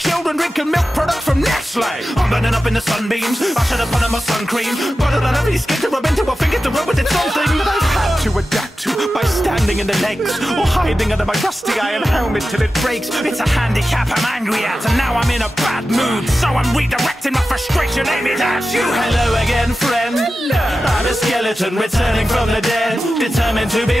children drinking milk products from Nestle. I'm burning up in the sunbeams. I should have put on my sun cream, but I don't have any skin to rub into. I think it's a rub, but it's something that I've had to adapt to by standing in the legs or hiding under my rusty iron helmet till it breaks. It's a handicap I'm angry at, and now I'm in a bad mood. So I'm redirecting my frustration, aim it at you. Hello again, friend. Hello. I'm a skeleton returning from the dead, determined to be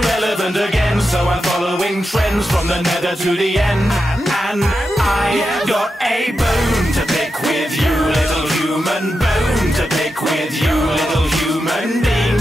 relevant again. So I'm following trends from the nether to the end. And I got a bone to pick with you, little human. Bone to pick with you, little human being.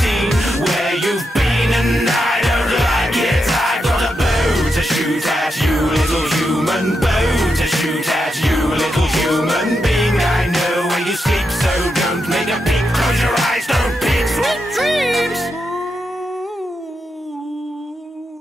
Seen where you've been and I don't like it. I've got a bow to shoot at you, little human. Bow to shoot at you, little human being. I know where you sleep, so don't make a peep. Close your eyes, don't peek. Sweet dreams.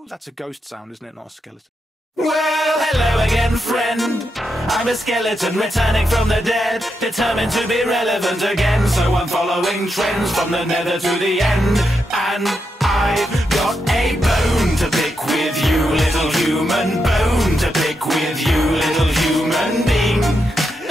That's a ghost sound, isn't it? Not a skeleton. Well, hello again, friend. I'm a skeleton returning from the dead, determined to be relevant again. So I'm following trends from the nether to the end. And I've got a bone to pick with you, little human. Bone to pick with you, little human being.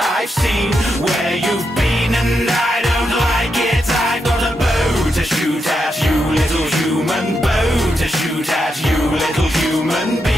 I've seen where you've been and I don't like it. I've got a bow to shoot at you, little human. Bow to shoot at you, little human being.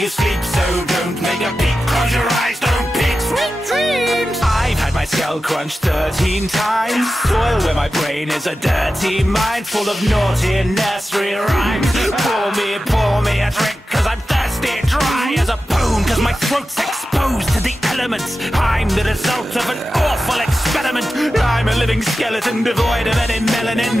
You sleep, so don't make a peek. Close your eyes, don't peek. Sweet dreams. I've had my skull crunched 13 times. Soil where my brain is a dirty mind full of naughty nursery rhymes. Pour me, pour me a drink, cause I'm thirsty, dry as a bone, cause my throat's exposed to the elements. I'm the result of an awful experiment. I'm a living skeleton devoid of any melanin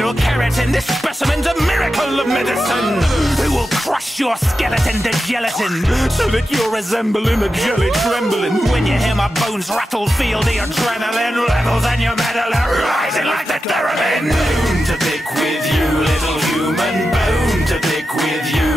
or keratin. This specimen's a miracle of medicine. Who will crush your skeleton to gelatin so that you're resembling a jelly trembling. When you hear my bones rattle, feel the adrenaline levels and your metal are rising like the theremin. Bone to pick with you, little human. Bone to pick with you,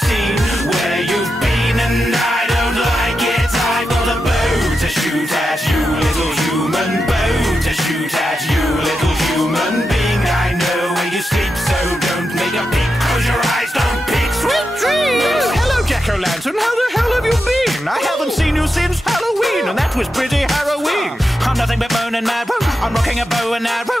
seen where you've been and I don't like it. I've got a bow to shoot at you, little human. Bow to shoot at you, little human being. I know where you sleep, so don't make a peek. Close your eyes, don't peek. Sweet dreams. Hello, Jack O'Lantern. How the hell have you been? I haven't seen you since Halloween, and that was pretty harrowing. I'm nothing but moaning mad. I'm rocking a bow and arrow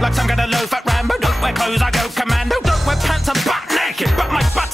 like some kind of low-fat Rambo. Don't wear clothes, I go commando. Don't wear pants, I'm butt naked, but my butt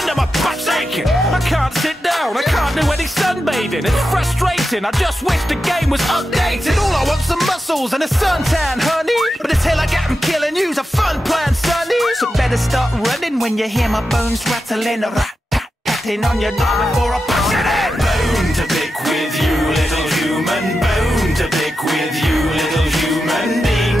Sit down. I can't do any sunbathing. It's frustrating. I just wish the game was updated. All I want's some muscles and a suntan, honey. But hell I got 'em killing you's a fun plan, sonny. So better start running when you hear my bones rattling. Rat tat tatting on your door before I push it in. Bone to pick with you, little human. Bone to pick with you, little human being.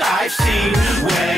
I've seen where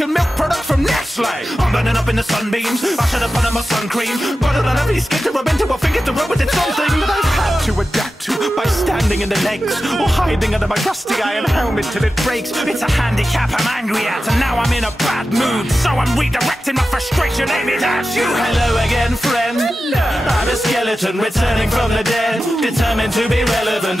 drinking milk products from Nestle. I'm burning up in the sunbeams. I should have put on my sun cream, I don't have skin to rub into. a finger to rub with it's something to adapt to by standing in the legs or hiding under my rusty iron helmet till it breaks. It's a handicap I'm angry at, and now I'm in a bad mood, so I'm redirecting my frustration aimed at you. Hello again, friend. I'm a skeleton returning from the dead, determined to be relevant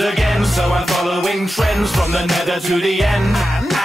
again. So I'm following trends from the nether to the end.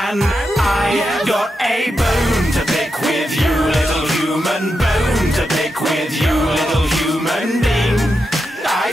And I got a bone to pick with you, little human. Bone to pick with you, little human being.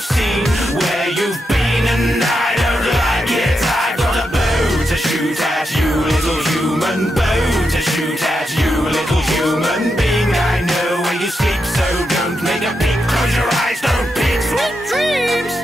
I've seen where you've been and I don't like it. I've got a bow to shoot at you, little human. Bow to shoot at you, little human being. I know where you sleep, so don't make a peek. Close your eyes, don't peek. Sweet dreams.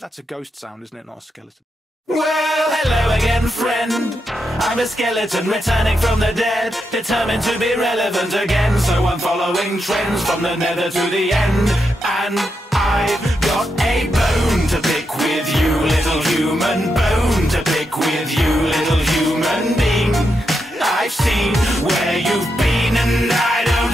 That's a ghost sound, isn't it? Not a skeleton. Well, hello again, friend. I'm a skeleton returning from the dead, determined to be relevant again. So I'm following trends from the nether to the end. And I've got a bone to pick with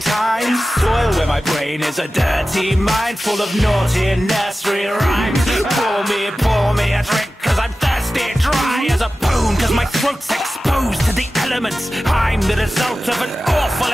13 times. Soil where my brain is a dirty mind full of naughty nursery rhymes. Pour me, pour me a drink, cause I'm thirsty, dry as a bone, cause my throat's exposed to the elements. I'm the result of an awful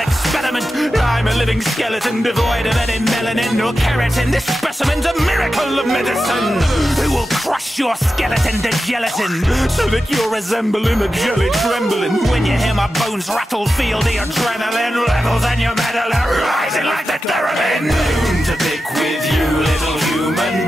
living skeleton devoid of any melanin or keratin. This specimen's a miracle of medicine. Who will crush your skeleton to gelatin so that you're resembling a jelly trembling. When you hear my bones rattle, feel the adrenaline levels and your metal are rising like the theremin. Bone to pick with you, little human.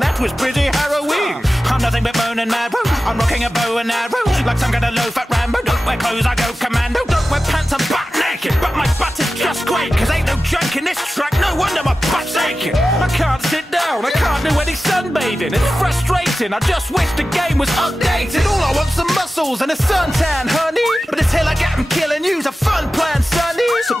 Was pretty harrowing. I'm nothing but bone and marrow. I'm rocking a bow and arrow like some kind of low-fat Rambo. Don't wear clothes, I go commando. Don't wear pants, I'm butt naked, but my butt is just great. Cause ain't no junk in this track, no wonder my butt's aching. I can't sit down, I can't do any sunbathing. It's frustrating, I just wish the game was updated. All I want some muscles and a suntan, honey. But until I get them killing you's a fun plan, sonny. So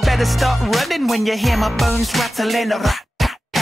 better start running when you hear my bones rattling. Rat,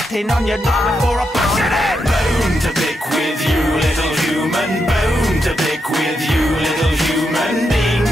tat, on your door before I push it in. Bone to pick with you, little human. Bone to pick with you, little human being.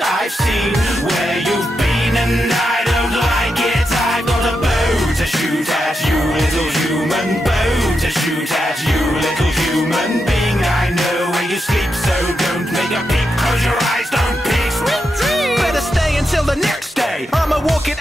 I've seen where you've been and I don't like it. I've got a bow to shoot at you, little human. Bow to shoot at you, little human being. I know where you sleep, so don't make a peep. Close your eyes, don't peek. Better stay until the next day. I'm a walking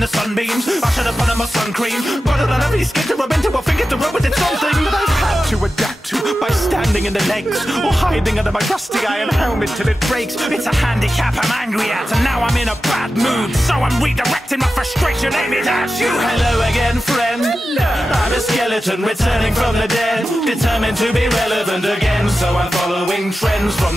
in the sunbeams. I should have put on my sun cream. But have any skin to rub into. I think it's a rub with something that I've had to adapt to by standing in the legs or hiding under my rusty iron helmet till it breaks. It's a handicap I'm angry at, and now I'm in a bad mood. So I'm redirecting my frustration, aim it at you. Hello again, friend. I'm a skeleton returning from the dead, determined to be relevant again. So I'm following trends from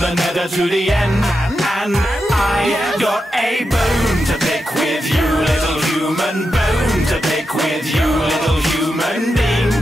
the nether to the end. And I got a bone to pick with you, little human. Bone to pick with you, little human being.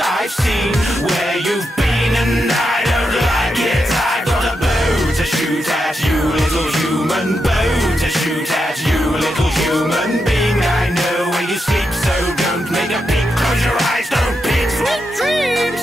I've seen where you've been and I don't like it. I've got a bow to shoot at you, little human. Bow to shoot at you, little human being. I know where you sleep, so don't make a peep. Close your eyes, don't peek. Sweet dreams.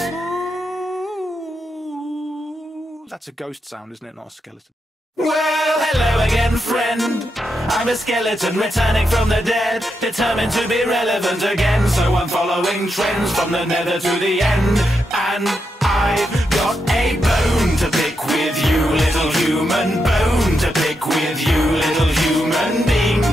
That's a ghost sound, isn't it? Not a skeleton. Well, hello again, friend. I'm a skeleton returning from the dead, determined to be relevant again. So I'm following trends from the nether to the end. And I've got a bone to pick with you, little human. Bone to pick with you, little human being.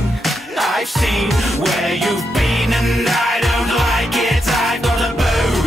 I've seen where you've been and I don't like it.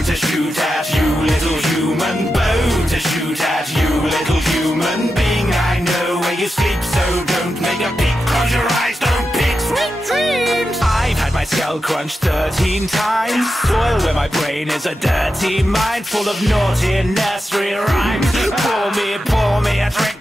To shoot at you, little human. Bow to shoot at you, little human being. I know where you sleep, so don't make a peep. Close your eyes, don't peek. Sweet dreams. I've had my skull crunched 13 times. Soil where my brain is a dirty mind full of naughty nursery rhymes. Pour me, pour me a drink,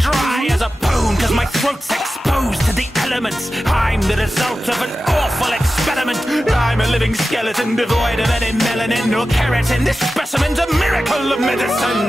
dry as a bone, cause my throat's exposed to the elements. I'm the result of an awful experiment. I'm a living skeleton devoid of any melanin or keratin. This specimen's a miracle of medicine.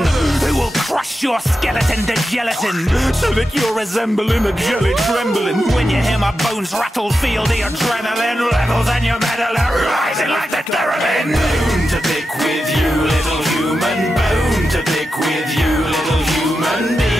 It will crush your skeleton to gelatin so that you're resembling a jelly trembling. When you hear my bones rattle, feel the adrenaline levels and your metal are rising like the theremin. Bone to pick with you, little human. Bone to pick with you, little human being.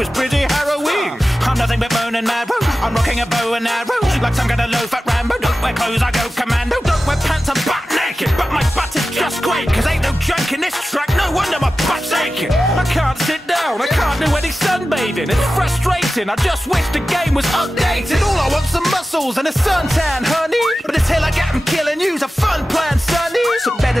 Was pretty harrowing. I'm nothing but bone and marrow. I'm rocking a bow and arrow like some kind of low-fat Rambo. Don't wear clothes, I go commando. Don't wear pants, I'm butt naked, but my butt is just great. Cause ain't no junk in this track, no wonder my butt's aching. I can't sit down, I can't do any sunbathing. It's frustrating, I just wish the game was updated. All I want some muscles and a suntan, honey. But until I get them killing you's a fun plan, sonny. So better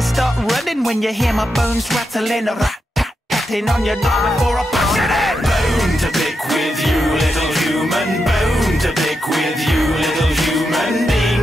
start running when you hear my bones rattling. Rat, on your door before I push it in. Bone to pick with you, little human. Bone to pick with you, little human being.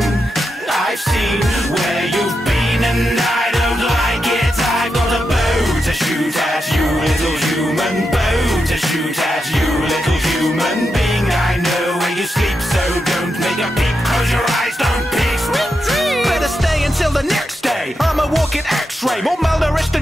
I've seen where you've been and I don't like it. I've got a bow to shoot at you, little human. Bow to shoot at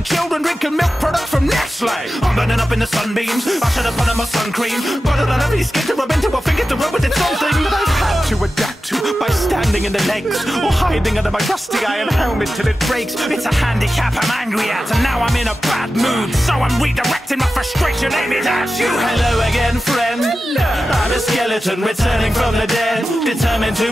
children drinking milk products from Nestle. I'm burning up in the sunbeams. I should have put on my sun cream, but I have skin to rub into. I think it's a rub with it's something that I've had to adapt to by standing in the legs or hiding under my rusty iron helmet till it breaks. It's a handicap I'm angry at, and now I'm in a bad mood. So I'm redirecting my frustration, aim it at you. Hello again, friend. I'm a skeleton returning from the dead, determined to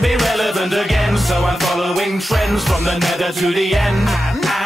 be relevant again. So I'm following trends from the nether to the end.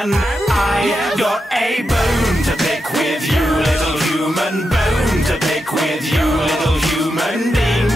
And I got a bone to pick with you, little human. Bone to pick with you, little human being.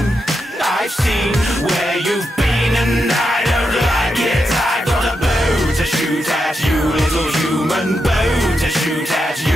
I've seen where you've been and I don't like it. I've got a bow to shoot at you, little human. Bow to shoot at you,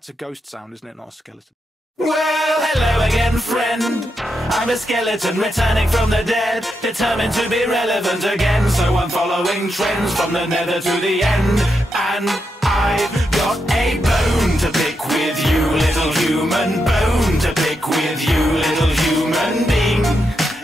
That's a ghost sound, isn't it? Not a skeleton. Well, hello again, friend. I'm a skeleton returning from the dead, determined to be relevant again. So I'm following trends from the nether to the end. And I've got a bone to pick with you, little human. Bone to pick with you, little human being.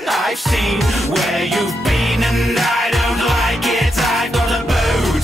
I've seen where you've been and I don't like it.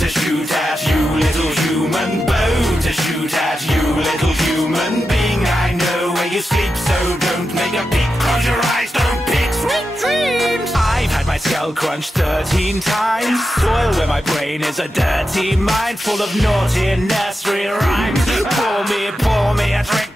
To shoot at you, little human. Bow to shoot at you, little human being. I know where you sleep, so don't make a peek. Close your eyes, don't peek. Sweet dreams. I've had my skull crunched 13 times. Soil where my brain is a dirty mind full of naughty nursery rhymes. Pour me, pour me a drink,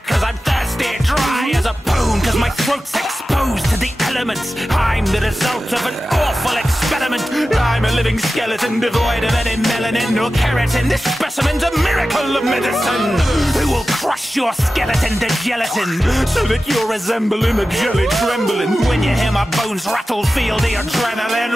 I'm dry as a bone, cause my throat's exposed to the elements. I'm the result of an awful experiment. I'm a living skeleton devoid of any melanin or keratin. This specimen's a miracle of medicine. Who will crush your skeleton to gelatin so that you're resembling a jelly trembling when you hear my bones rattle. Feel the adrenaline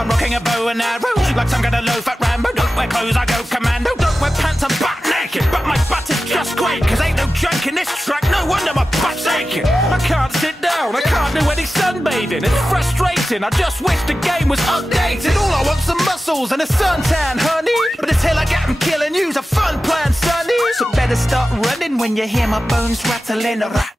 I'm rocking a bow and arrow, like some kind of low-fat Rambo. Don't wear clothes, I go commando. Don't wear pants, I'm butt naked, but my butt is just great. Cause ain't no junk in this track. No wonder my butt's aching. I can't sit down. I can't do any sunbathing. It's frustrating. I just wish the game was updated. All I want some muscles and a suntan, honey. But hell I get 'em killing you's a fun plan, sonny. So better start running when you hear my bones rattling. Rat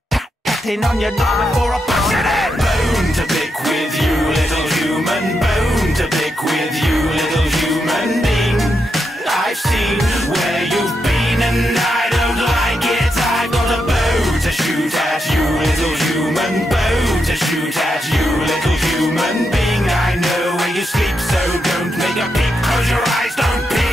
tat on your door before I it in. Bone to pick with you,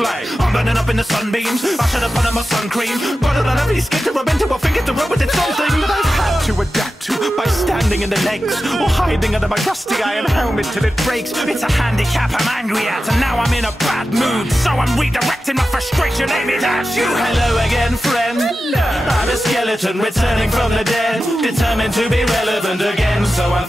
I'm burning up in the sunbeams. I should have put on my sun cream, but I don't have any skin to rub into. I think it's a rub, but it's something to adapt to by standing in the legs or hiding under my rusty iron helmet till it breaks. It's a handicap I'm angry at, and now I'm in a bad mood, so I'm redirecting my frustration, aim it at you. Hello again, friend. I'm a skeleton returning from the dead, determined to be relevant again. So I'm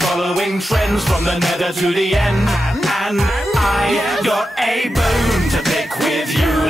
following trends from the nether to the end. And I got a bone to pick with you,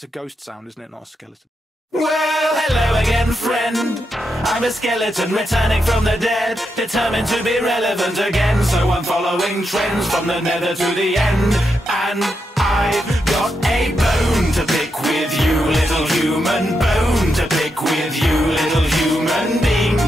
That's a ghost sound, isn't it? Not a skeleton. Well, hello again, friend. I'm a skeleton returning from the dead, determined to be relevant again. So I'm following trends from the nether to the end. And I've got a bone to pick with you, little human. Bone to pick with you, little human being.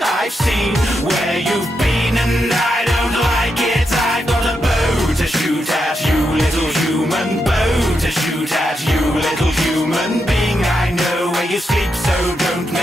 I've seen where you've been and I don't like it. I've got a bow to shoot at you, little human. Bow to shoot at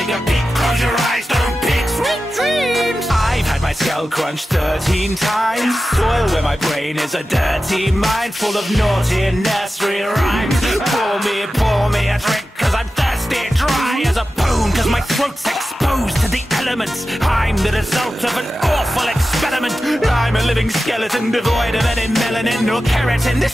don't a peek. Close your eyes, don't peek. Sweet dreams. I've had my skull crunched 13 times. Soil where my brain is a dirty mind full of naughty nursery rhymes. Pour me, pour me a drink, cause I'm thirsty, dry as a bone, cause my throat's exposed to the elements. I'm the result of an awful experiment. I'm a living skeleton devoid of any melanin or keratin. This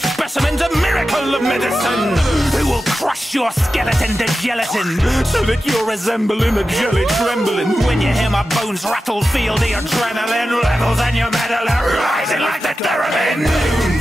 specimen's a miracle of medicine. It will crush your skeleton to gelatin so that you're resembling a jelly trembling. When you hear my bones rattle, feel the adrenaline levels and your metal are rising like the theremin.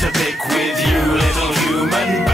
To pick with you, little human.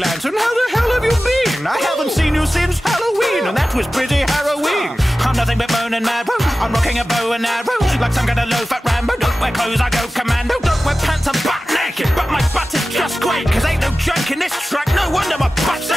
Lantern. How the hell have you been? I haven't seen you since Halloween, and that was pretty harrowing. I'm nothing but bone and marrow. I'm rocking a bow and arrow like some kind of low-fat Rambo. Don't wear clothes, I go commando. Don't wear pants, I'm butt naked, but my butt is just great. Cause ain't no joke in this track.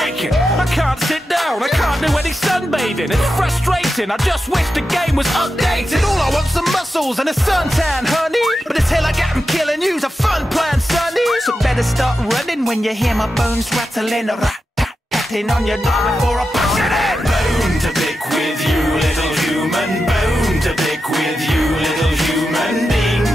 Aching. I can't sit down. I can't do any sunbathing. It's frustrating. I just wish the game was updated. All I want's some muscles and a suntan, honey. But until I get 'em killing you's a fun plan, sonny. So better start running when you hear my bones rattling. Rat tat tatting on your door before I punch it in. Bone to pick with you, little human. Bone to pick with you, little human being.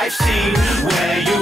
I've seen where you've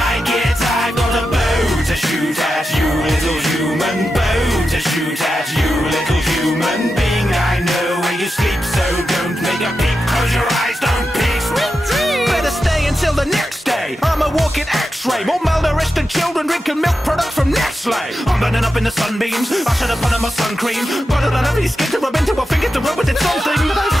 day. I'm a walking X-ray, more malnourished than children drinking milk products from Nestle. I'm burning up in the sunbeams. I should have put on my sun cream, but I any skin to rub into. A rub it's something that I've had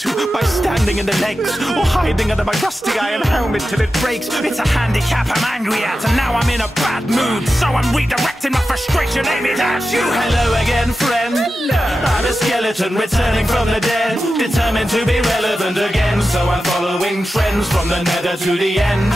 to by standing in the legs or hiding under my rusty iron helmet till it breaks. It's a handicap I'm angry at, and now I'm in a bad mood, so I'm redirecting my frustration, aiming at you. Hello again, friend. I'm a skeleton returning from the dead, determined to be relevant again. So I'm following trends from the nether to the end.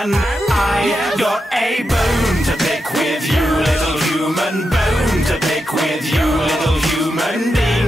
And I got a bone to pick with you, little human. Bone to pick with you, little human being.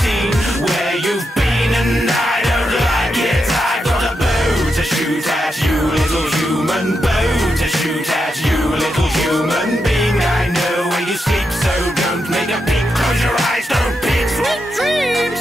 Seen where you've been and I don't like it. I've got a bow to shoot at you, little human. Bow to shoot at you, little human being. I know where you sleep, so don't make a peek. Close your eyes, don't peek. Sweet dreams.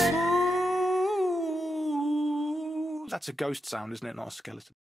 That's a ghost sound, isn't it? Not a skeleton.